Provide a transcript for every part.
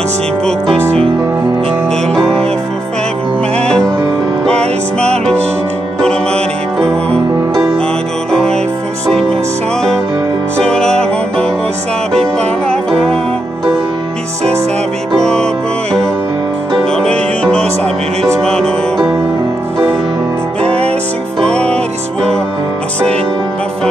Watching book question.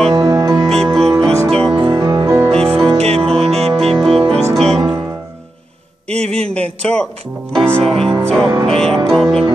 shot, people must talk. If you get money, people must talk. Even they talk, that's you talk, they are problem.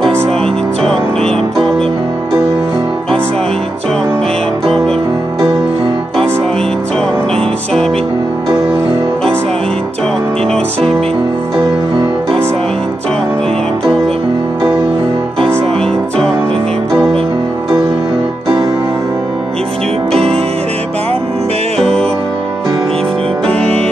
That's you talk, they are problem. That's you talk, they are problem. That's you talk, now you sabi. That's talk, you know, see